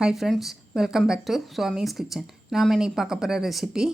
Hi friends welcome back to Swami's kitchen நாம் இன்னைக்கு பார்க்க போகிற ரெசிபி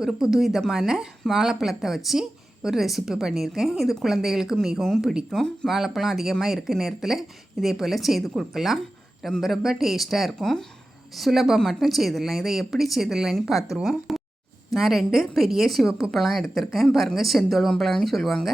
ஒரு புது விதமான வாழைப்பழத்தை வச்சு ஒரு ரெசிபி பண்ணியிருக்கேன். இது குழந்தைகளுக்கு மிகவும் பிடிக்கும். வாழைப்பழம் அதிகமாக இருக்க நேரத்தில் இதே போல் செய்து கொடுக்கலாம். ரொம்ப ரொம்ப டேஸ்ட்டாக இருக்கும். சுலபம் மட்டும் செய்திடலாம். இதை எப்படி செய்திடலான்னு பார்த்துருவோம். நான் ரெண்டு பெரிய சிவப்பு பழம் எடுத்திருக்கேன். பாருங்கள் செந்தோளம் பழம்னு சொல்லுவாங்க.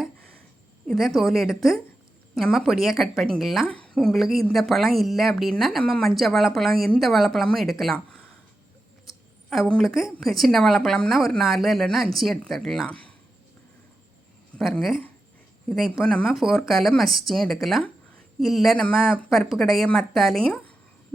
இதை தோல் எடுத்து நம்ம பொடியாக கட் பண்ணிக்கலாம். உங்களுக்கு இந்த பழம் இல்லை அப்படின்னா நம்ம மஞ்சள் வாழைப்பழம் எந்த வாழைப்பழமும் எடுக்கலாம். உங்களுக்கு இப்போ சின்ன வாழைப்பழம்னா ஒரு நாலு இல்லைன்னா அஞ்சு எடுத்துக்கலாம் பாருங்கள் இதை இப்போ நம்ம ஃபோர்க்கால் மசிச்சும் எடுக்கலாம். இல்லை நம்ம பருப்பு கடையை மத்தாலையும்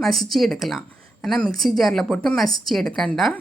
மசித்து எடுக்கலாம். ஆனால் மிக்ஸி ஜாரில் போட்டு மசித்து எடுக்கண்டாம்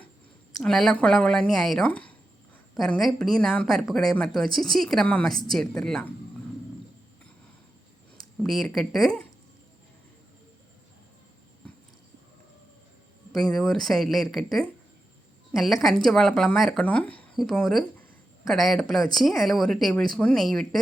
நல்லா குள குழனி ஆயிரும். பாருங்கள் இப்படி நான் பருப்பு கடையை மற்ற வச்சு சீக்கிரமாக மசித்து எடுத்துடலாம். இப்படி இருக்கட்டு. இப்போ இது ஒரு சைடில் இருக்கட்டு. நல்ல கஞ்சி வாழைப்பழமாக இருக்கணும். இப்போ ஒரு கடாய் அடுப்பில் வச்சு அதில் ஒரு டேபிள் ஸ்பூன் நெய் விட்டு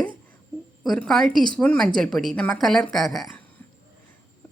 ஒரு கால் டீஸ்பூன் மஞ்சள் பொடி நம்ம கலருக்காக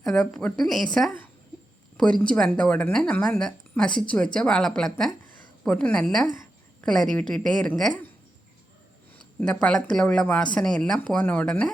அதை போட்டு லேசாக பொரிஞ்சு வந்த உடனே நம்ம அந்த மசிச்சு வச்ச வாழைப்பழத்தை போட்டு நல்லா கிளறி விட்டுக்கிட்டே இருங்க. இந்த பழத்தில் உள்ள வாசனை எல்லாம் போன உடனே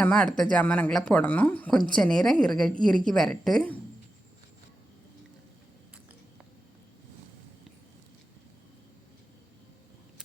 நம்ம அடுத்த ஜாமானங்களை போடணும். கொஞ்ச நேரம் இறுக இறுக்கி வரட்டு.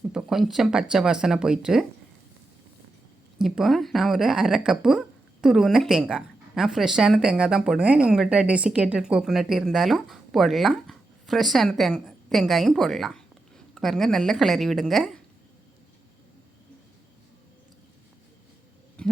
இப்போ கொஞ்சம் பச்சை வாசனை போயிட்டு இப்போ நான் ஒரு அரை கப்பு துருவின தேங்காய். நான் ஃப்ரெஷ்ஷான தேங்காய் தான் போடுவேன். உங்கள்கிட்ட டெசிகேட்டட் கோகோனட் இருந்தாலும் போடலாம். ஃப்ரெஷ்ஷான தேங் தேங்காயும் போடலாம். பாருங்கள் நல்லா கிளறி விடுங்க.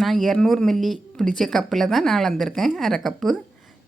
நான் இரநூறு மில்லி பிடிச்ச கப்பில் தான் நான் அளந்திருக்கேன். அரை கப்பு.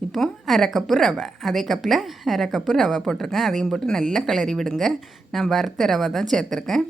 இப்போ அரை கப்பு ரவை. அதே கப்பில் அரை கப்பு ரவை போட்டிருக்கேன். அதையும் போட்டு நல்லா கிளறி விடுங்க. நான் வறுத்த ரவை தான் சேர்த்துருக்கேன்.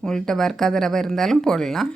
உங்கள்கிட்ட வறுக்காத ரவை இருந்தாலும் போடலாம்.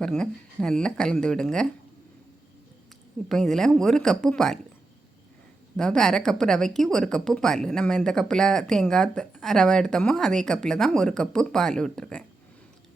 பாருங்கள் நல்லா கலந்து விடுங்க. இப்போ இதில் ஒரு கப்பு பால். அதாவது அரை கப்பு ரவைக்கு ஒரு கப்பு பால். நம்ம எந்த கப்பில் தேங்காய் ரவை எடுத்தோமோ அதே கப்பில் தான் ஒரு கப்பு பால் விட்டுருக்கேன்.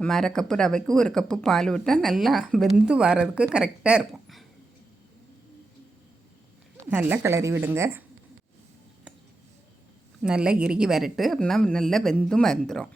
நம்ம அரை கப்பு ரவைக்கு ஒரு கப்பு பால் விட்டால் நல்லா வெந்து வரதுக்கு கரெக்டாக இருக்கும். நல்லா கிளறி விடுங்க. நல்லா இறுகி வரட்டு. அப்படின்னா நல்லா வெந்தும் மறந்துடும்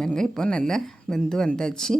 வெங்காயம் இப்போ நல்லா வெந்து வந்தாச்சு.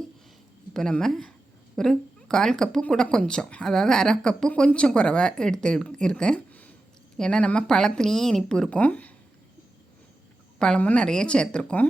இப்போ நம்ம ஒரு கால் கப்பு கூட கொஞ்சம் அதாவது அரை கப்பு கொஞ்சம் குறைவா எடுத்து இருக்கேன். ஏன்னா நம்ம பழத்துலேயும் இனிப்பு இருக்கும். பழமும் நிறைய சேர்த்துருக்கோம்.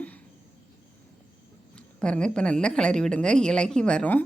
பாருங்கள் இப்போ நல்லா கிளறி விடுங்க. இலக்கி வரும்.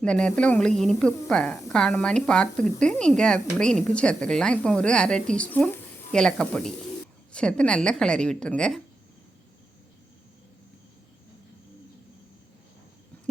இந்த நேரத்தில் உங்களுக்கு இனிப்பு ப காணுமானி பார்த்துக்கிட்டு நீங்கள் அதுக்கப்புறம் இனிப்பு சேர்த்துக்கலாம். இப்போ ஒரு அரை டீஸ்பூன் ஏலக்காய் சேர்த்து நல்லா கிளறி விட்டுருங்க.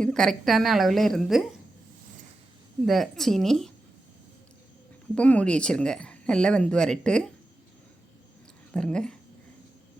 இது கரெக்டான அளவில் இருந்து இந்த சீனி இப்போ மூடி வச்சுருங்க. நல்லா வெந்து வரட்டு. பாருங்கள்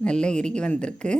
நல்லா இறுகி வந்திருக்கு.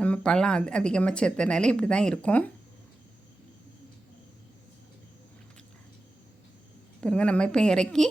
நம்ம பழம் அது அதிகமாக சேர்த்தனால இப்படி தான் இருக்கும். பாருங்க நம்ம இப்போ இறக்கி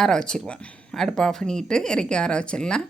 ஆற வச்சுருவோம். அடுப்பு ஆஃப் பண்ணிட்டு இறக்கி ஆற வச்சிடலாம்.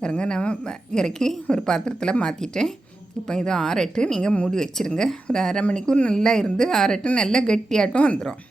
பாருங்க நம்ம இறக்கி ஒரு பாத்திரத்தில் மாற்றிட்டேன் இப்போ இது ஆறட்டு நீங்கள் மூடி வச்சுருங்க. ஒரு அரை மணிக்கூர் நல்லா இருந்து ஆறட்டு நல்லா கெட்டியாட்டும் வந்துடும்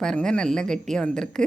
பாருங்கள் நல்லா கெட்டியாக வந்திருக்கு.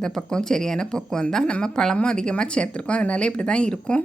இந்த பக்கம் சரியான பக்குவம் தான். நம்ம பழமும் அதிகமாக சேர்த்துருக்கோம். அதனால இப்படி தான் இருக்கும்.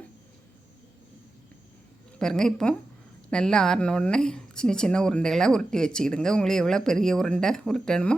பாருங்கள் இப்போ நல்லா ஆறின உடனே சின்ன சின்ன உருண்டைகளாக உருட்டி வச்சுக்கிடுங்க. உங்களுக்கு எவ்வளோ பெரிய உருண்டை உருட்டணுமோ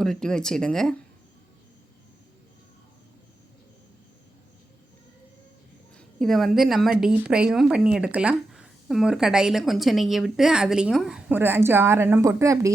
உருட்டி வச்சுக்கிடுங்க. இதை வந்து நம்ம டீப் ஃப்ரையும் பண்ணி எடுக்கலாம். நம்ம ஒரு கடாயில் கொஞ்சம் நெய்யை விட்டு அதுலேயும் ஒரு அஞ்சு ஆறு எண்ணம் போட்டு அப்படி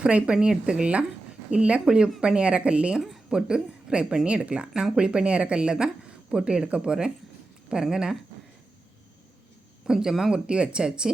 ஃப்ரை பண்ணி எடுத்துக்கலாம். இல்லை குழி பணியாரக்கல்லையும் போட்டு ஃப்ரை பண்ணி எடுக்கலாம். நான் குழி பணியாரக்கல்லில் தான் போட்டு எடுக்க போகிறேன் பாருங்கள் நான் கொஞ்சமாக ஊற்றி வச்சாச்சு.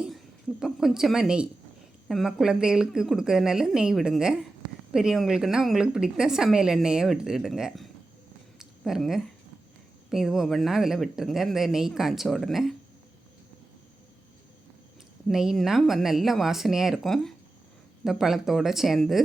இப்போ கொஞ்சமாக நெய். நம்ம குழந்தைகளுக்கு கொடுக்கறதுனால நெய் விடுங்க. பெரியவங்களுக்குன்னா உங்களுக்கு பிடித்த சமையல் எண்ணெயை விடுங்க. பாருங்கள் இப்போ இது ஒவ்வொன்றா அதில் விட்டுருங்க. இந்த நெய் காய்ச்ச உடனே. நெய்னால் நல்ல வாசனையாக இருக்கும். இந்த பழத்தோடு சேர்ந்து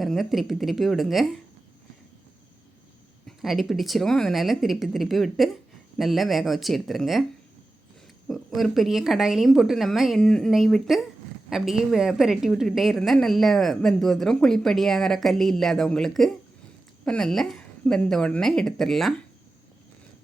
பாருங்கள் திருப்பி திருப்பி விடுங்க. அடி பிடிச்சிரும் அதனால் திருப்பி திருப்பி விட்டு நல்லா வேக வச்சு எடுத்துருங்க. ஒரு பெரிய கடாயிலையும் போட்டு நம்ம எண்ணெய் விட்டு அப்படியே வெ- பிரட்டி விட்டுக்கிட்டே இருந்தால் நல்லா வெந்து வந்துடும் குழிப்படியாகிற கல் இல்லாதவங்களுக்கு இப்போ நல்லா வெந்த உடனே எடுத்துடலாம்.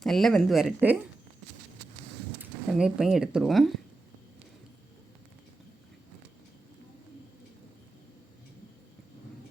நல்லா வெந்து வரட்டு. வெங்காயப்பையும் எடுத்துருவோம்.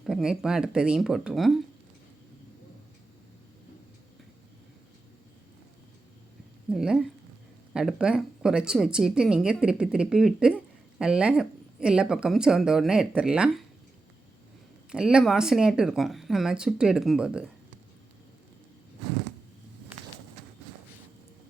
பாருங்கள் இப்போ அடுத்ததையும் போட்டுருவோம். நல்லா அடுப்பை குறைச்சி வச்சுக்கிட்டு நீங்கள் திருப்பி திருப்பி விட்டு நல்லா எல்லா பக்கமும் சிவந்த உடனே எடுத்துடலாம். நல்லா வாசனையாட்டு இருக்கும் நம்ம சுட்டு எடுக்கும்போது.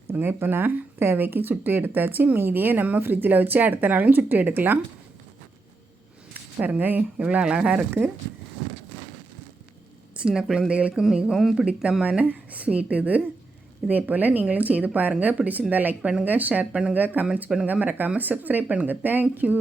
பாருங்க இப்போ நான் தேவைக்கு சுட்டு எடுத்தாச்சு. மீதியே நம்ம ஃப்ரிட்ஜில் வச்சு அடுத்த நாளும் சுட்டு எடுக்கலாம். பாருங்கள் இவ்வளோ அழகாக இருக்குது சின்ன குழந்தைகளுக்கு மிகவும் பிடித்தமான ஸ்வீட் இது. இதே போல் நீங்களும் செய்து பாருங்கள் பிடிச்சிருந்தா லைக் பண்ணுங்கள் ஷேர் பண்ணுங்கள் கமெண்ட்ஸ் பண்ணுங்கள் மறக்காமல் சப்ஸ்கிரைப் பண்ணுங்கள் தேங்க்யூ